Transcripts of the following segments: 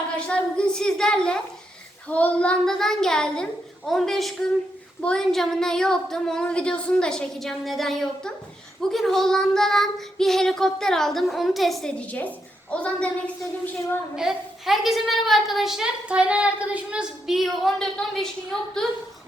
arkadaşlar. Bugün sizlerle Hollanda'dan geldim. 15 gün boyunca mı ne yoktum. Onun videosunu da çekeceğim neden yoktum. Bugün Hollanda'dan bir helikopter aldım. Onu test edeceğiz. Ozan demek istediğim şey var mı? Evet, herkese merhaba arkadaşlar. Taylan arkadaşımız bir 14-15 gün yoktu.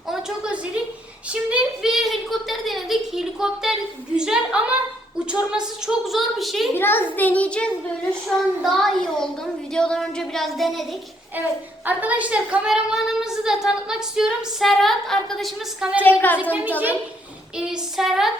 Ona çok özledik. Şimdi bir helikopter denedik. Helikopter güzel ama uçurması çok zor bir şey. Biraz deneyeceğiz böyle. Şu an daha iyi oldum. Videodan önce biraz denedik. Evet, arkadaşlar kameramanımızı da tanıtmak istiyorum. Serhat arkadaşımız Tekrar kamerayı tanıtalım. gözükemeyecek. Ee, Serhat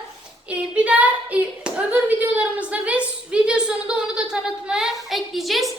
e, bir daha e, öbür videolarımızda ve s- video sonunda onu da tanıtmaya ekleyeceğiz.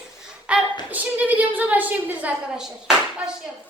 Er- Şimdi videomuza başlayabiliriz arkadaşlar. Başlayalım.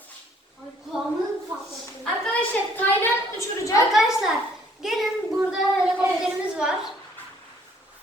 Ay kulağımı patlattı. Arkadaşlar Taylan uçuracak. Arkadaşlar gelin burada helikopterimiz var.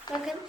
Bakın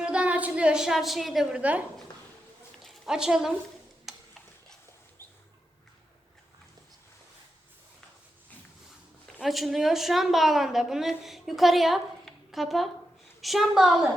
şuradan açılıyor. Şarj şeyi de burada. Açalım. Açılıyor. Şu an bağlandı. Bunu yukarıya kapa. Şu an bağlı.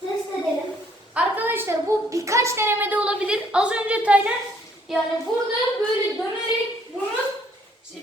Test edelim. Arkadaşlar bu birkaç denemede olabilir. Az önce Taylan yani burada böyle dönerek bunu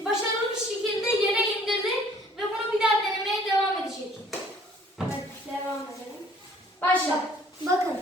başarılı bir şekilde yere indirdi ve bunu bir daha denemeye devam edecek. Evet, devam edelim. Başla. Bakın.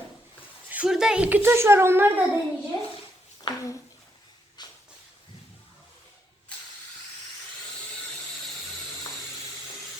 Şurada iki tuş var. Onları da deneyeceğiz.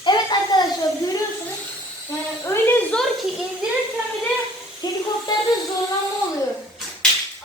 Evet arkadaşlar görüyorsunuz. Yani öyle zor ki indirirken bile helikopterde zorlanma oluyor.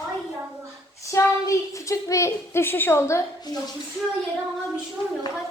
Ay Allah. Şu an bir küçük bir düşüş oldu. Yapışıyor yere ama bir şey olmuyor. Kaç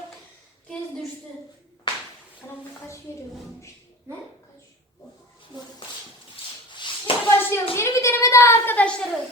kez düştü. Tamam kaç veriyormuş? Ne? Kaç? Bak. Şimdi başlayalım. Yeni bir deneme daha arkadaşlarım.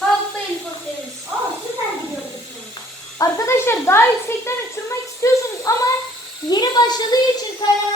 Kalktı helikopterimiz. Aa süper gidiyoruz. Arkadaşlar daha yüksekten uçurmak istiyorsunuz ama yeni başladığı için Taylan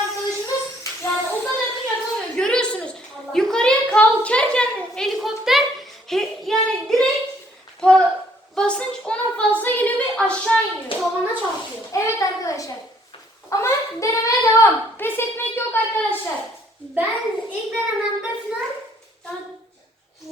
Ben ilk denememde falan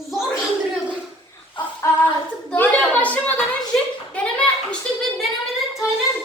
zor kaldırıyordum. A- Artık daha Video başlamadan önce deneme yapmıştık ve denemede Taylan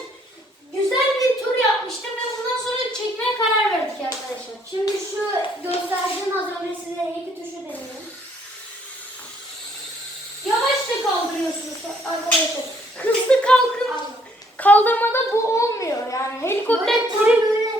güzel bir tur yapmıştı ve bundan sonra çekmeye karar verdik arkadaşlar. Şimdi şu gösterdiğim az önce size iki tuşu deneyelim. Yavaşça kaldırıyorsunuz arkadaşlar. Hızlı kalkın. Kaldırmada bu olmuyor yani. Helikopter Böyle tam tiri... böyle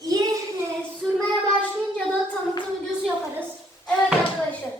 iyi e, sürmeye başlayınca da tanıtım videosu yaparız. Evet arkadaşlar.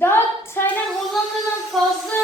Daha Taylan Hollanda'dan fazla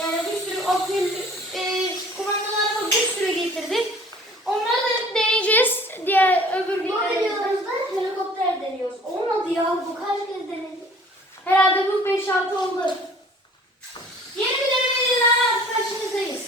yani bir sürü akül e, kumandalar var bir sürü getirdik. Onları da deneyeceğiz. Diğer öbür Bu günlerimizde. videomuzda helikopter deniyoruz. Olmadı ya bu kaç kez denedik. Herhalde bu 5-6 oldu. Yeni bir denemeyle daha karşınızdayız.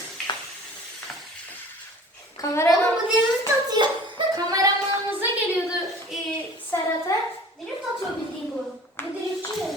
Kameraman, Ama bu deniz tatıyor. kameramanımıza geliyordu e, Serhat'a. Deniz tatıyor bildiğin bu. Bu denizci de.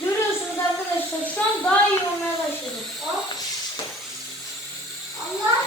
Görüyorsunuz arkadaşlar şu an daha iyi olmaya başladı. Hop. Allah.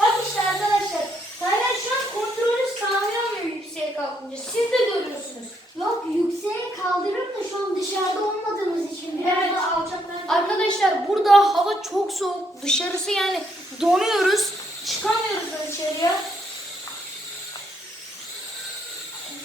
Bak işte arkadaşlar. Taylan şu an kontrolü sağlayamıyor yükseğe kalkınca. Siz de görüyorsunuz. Yok yükseğe kaldırır da şu an dışarıda olmadığımız için biraz Evet. da alçaklarda. Arkadaşlar burada hava çok soğuk. Dışarısı yani donuyoruz. Çıkamıyoruz dışarıya.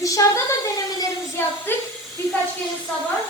Dışarıda da denemelerimizi yaptık. Birkaç kere sabah.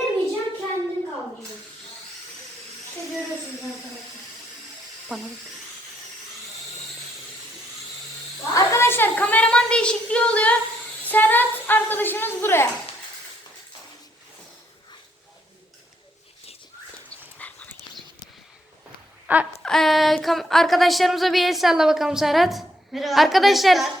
Arkadaşlarımıza bir el salla bakalım Serhat. Merhaba arkadaşlar, arkadaşlar.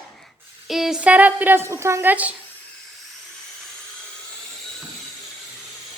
e, Serhat biraz utangaç.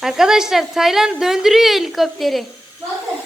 Arkadaşlar Tayland döndürüyor helikopteri. Bakın.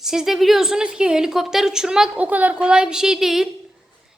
Siz de biliyorsunuz ki helikopter uçurmak o kadar kolay bir şey değil.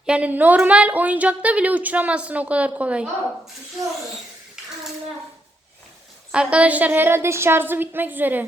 Yani normal oyuncakta bile uçuramazsın o kadar kolay. Aa, bir şey oldu. Arkadaşlar herhalde şarjı bitmek üzere.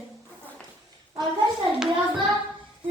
Arkadaşlar biraz daha e,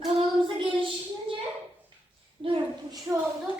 kanalımıza gelişince durun şu oldu.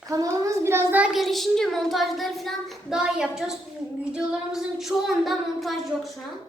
Kanalımız biraz daha gelişince montajları falan daha iyi yapacağız. Videolarımızın çoğunda montaj yok şu an.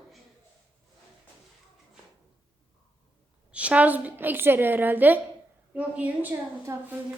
Şarj bitmek üzere herhalde. Yok yeni çağırdı takvim.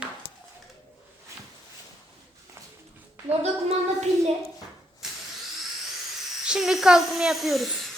Burada kumanda pilli. Şimdi kalkımı yapıyoruz.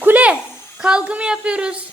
Kule kalkımı yapıyoruz.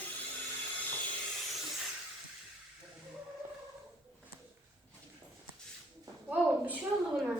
Wow bir şey oldu buna.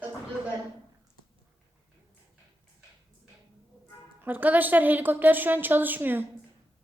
Takılıyor galiba. Arkadaşlar helikopter şu an çalışmıyor.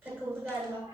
Takıldı galiba.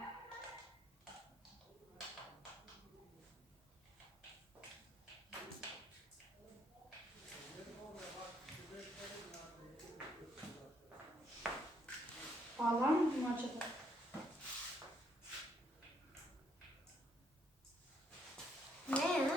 Ağlar mı acaba? Ne ya?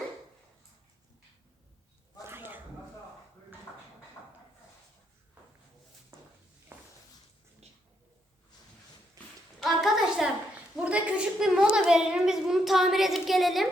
Arkadaşlar burada küçük bir mola verelim. Biz bunu tamir edip gelelim.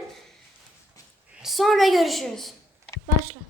Sonra görüşürüz. Başla.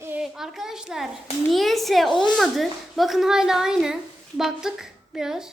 Ee, arkadaşlar niyeyse olmadı. Bakın hala aynı. Baktık biraz.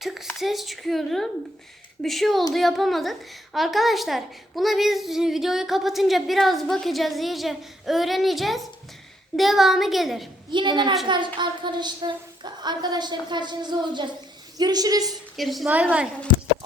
Tık ses çıkıyordu. Bir şey oldu yapamadık. Arkadaşlar buna biz videoyu kapatınca biraz bakacağız iyice öğreneceğiz. Devamı gelir. Yineden Bunun için. arkadaş, arkadaşlar arkadaşlar karşınızda olacağız. Görüşürüz. Görüşürüz. Bay bay.